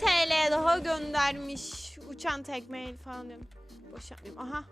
TL daha göndermiş. Uçan tekmeyle falan diyorum. Boş yapmayayım. Aha.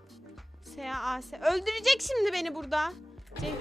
SAAS. Öldürecek şimdi beni burada. Ceyhun.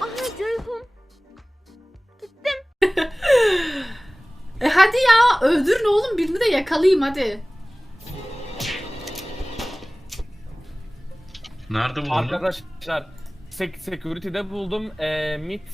Aha Ceyhun. E hadi ya öldürün oğlum birini de yakalayayım hadi. Nerede buldun? Arkadaşlar sek security'de buldum. Ee, mid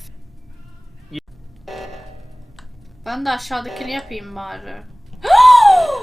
Ben de aşağıdakini yapayım bari.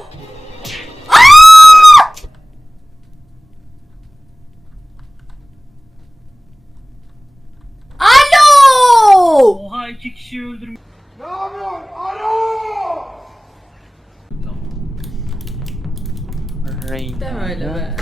Alo! Oha iki kişiyi öldürmüş. Deme öyle be.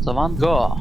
O zaman go.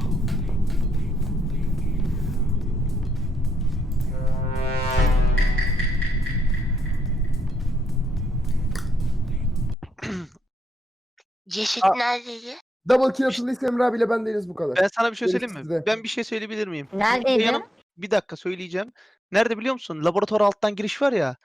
Ceset Aa. neredeydi? Double kill atılıysa Emre abiyle ben değiliz bu kadar. Ben sana bir şey söyleyeyim mi? De. Ben bir şey söyleyebilir miyim? Neredeydi? Yanım- bir dakika söyleyeceğim. Nerede biliyor musun? Laboratuvar alttan giriş var ya.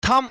Tam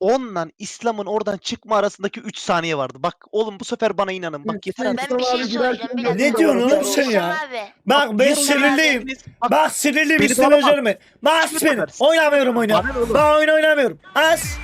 onunla İslam'ın oradan çıkma arasındaki 3 saniye vardı. Bak oğlum bu sefer bana inanın. Bak yeter artık. Ben bir şey soracağım. Bir dakika. Ne diyorsun oğlum sen şey ya? abi. Bak ben sinirliyim. Bak, Bak sinirliyim Beni isteme tanıma. üzerime. Bas Lütfen beni. versin. Oynamıyorum oyna. Bana ne oğlum? Ben oyun oynamıyorum. As.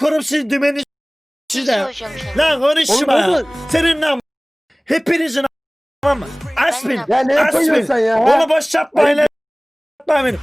Kurum siz dümeni Bir şey size. Lan konuşma Oğlum. Senin lan. Hepinizin tamam mı? As Ben beni. de- Ya ne yapıyorsun sen ya? Onu boş yapmayın lan. Yapma beni.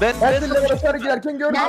Ben, Ben de laboratuvara girerken gördüm.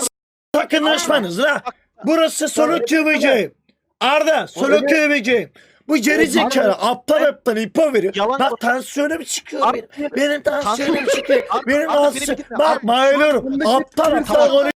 Sakınlaşmanız la. Burası soluk QVC. Arda soluk QVC. Bu geri zekalı aptal aptal ipo veriyor. Yalan Bak tansiyonum çıkıyor Abi, benim. Benim tansiyonum çıkıyor. Benim tansiyonum. Bak bayılıyorum. Aptal aptal.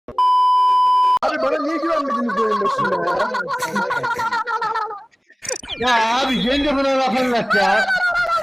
Abi bana niye güvenmediniz oyun başında ya? Ya abi gel buna laf anlat ya.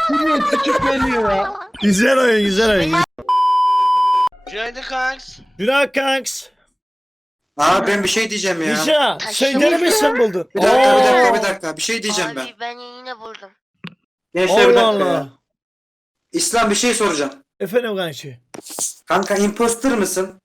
Sürüyor küçük geliyor ya. Güzel oyun güzel oyun. Günaydın kanks. Günah kanks. Abi ben bir şey diyeceğim ya. Nişa sen gene misin buldun? Bir dakika bir dakika bir dakika. Bir şey diyeceğim ben. Abi ben yine buldum. Gençler bir Allah dakika ya. Allah. İslam bir şey soracağım. Efendim kanki. Kanka imposter mısın?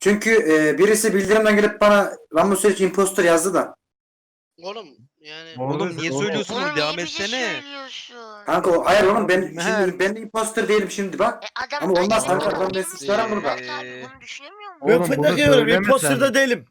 Çünkü e, birisi bildirimden gelip bana Rambo Süreç imposter yazdı da. Oğlum yani. Oğlum niye söylüyorsun? Oğlum Devam niye bize etsene. söylüyorsun? Kanka o, hayır oğlum ben şimdi ben de imposter değilim şimdi bak. E adam Ama kanka, ediyor. ben de sıçarım burada. Murat abi bunu düşünemiyor musun? Ben fındık yiyorum. Imposter'da değilim.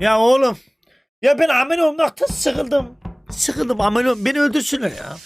Ya oğlum. Ya ben amel olmaktan sıkıldım. Sıkıldım amel ol. Beni öldürsünler ya.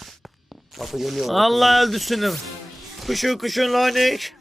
Allah öldürsünler. Kuşun kuşun lanet.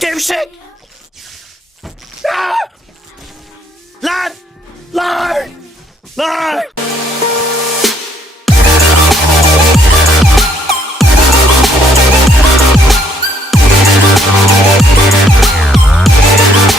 Gevşek. Ya! Lan. Lan. Lan.